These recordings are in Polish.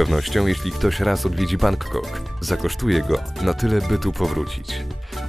pewnością, jeśli ktoś raz odwiedzi Bangkok, zakosztuje go na tyle, by tu powrócić.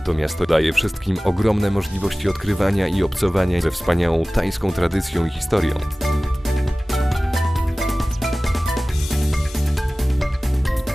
To miasto daje wszystkim ogromne możliwości odkrywania i obcowania ze wspaniałą tajską tradycją i historią.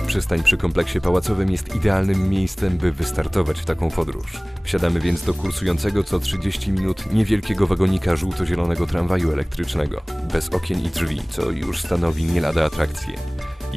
Przystań przy kompleksie pałacowym jest idealnym miejscem, by wystartować w taką podróż. Wsiadamy więc do kursującego co 30 minut niewielkiego wagonika żółto-zielonego tramwaju elektrycznego, bez okien i drzwi, co już stanowi nie lada atrakcję.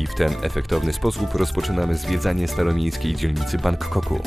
I w ten efektowny sposób rozpoczynamy zwiedzanie staromiejskiej dzielnicy Bangkoku.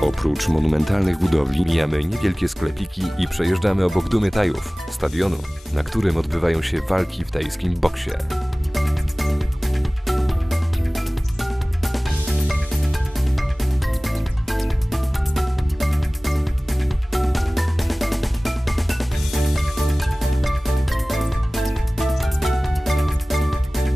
Oprócz monumentalnych budowli mijamy niewielkie sklepiki i przejeżdżamy obok Dumy Tajów, stadionu, na którym odbywają się walki w tajskim boksie.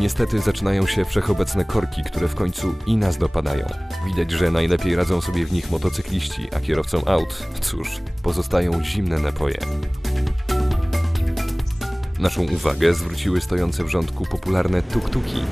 Niestety zaczynają się wszechobecne korki, które w końcu i nas dopadają. Widać, że najlepiej radzą sobie w nich motocykliści, a kierowcom aut, cóż, pozostają zimne napoje. Naszą uwagę zwróciły stojące w rządku popularne tuk-tuki.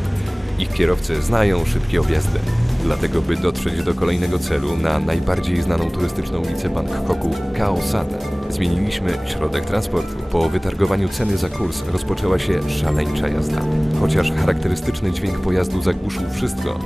Ich kierowcy znają szybkie objazdy. Dlatego, by dotrzeć do kolejnego celu na najbardziej znaną turystyczną ulicę Bangkoku, Khao San, zmieniliśmy środek transportu. Po wytargowaniu ceny za kurs rozpoczęła się szaleńcza jazda. Chociaż charakterystyczny dźwięk pojazdu zagłuszył wszystko,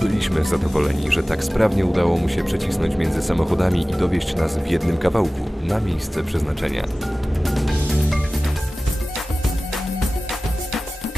byliśmy zadowoleni, że tak sprawnie udało mu się przecisnąć między samochodami i dowieść nas w jednym kawałku na miejsce przeznaczenia.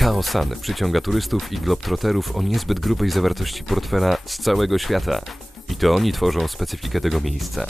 Khao San przyciąga turystów i globtroterów o niezbyt grubej zawartości portfela z całego świata. I to oni tworzą specyfikę tego miejsca.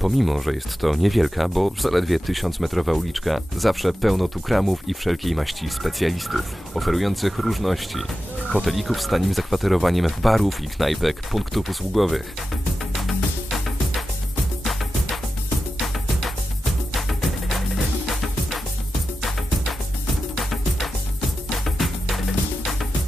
Pomimo, że jest to niewielka, bo zaledwie tysiącmetrowa uliczka, zawsze pełno tu kramów i wszelkiej maści specjalistów, oferujących różności. Hotelików z tanim zakwaterowaniem, barów i knajpek, punktów usługowych.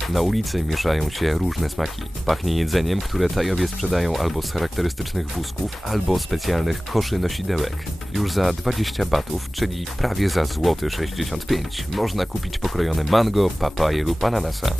Na ulicy mieszają się różne smaki. Pachnie jedzeniem, które Tajowie sprzedają albo z charakterystycznych wózków, albo specjalnych koszy nosidełek. Już za 20 batów, czyli prawie za złoty 65, można kupić pokrojone mango, papaję lub ananasa.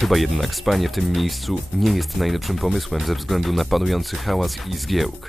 Chyba jednak spanie w tym miejscu nie jest najlepszym pomysłem ze względu na panujący hałas i zgiełk.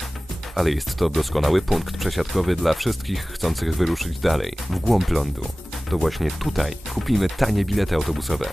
Ale jest to doskonały punkt przesiadkowy dla wszystkich chcących wyruszyć dalej, w głąb lądu to właśnie tutaj kupimy tanie bilety autobusowe.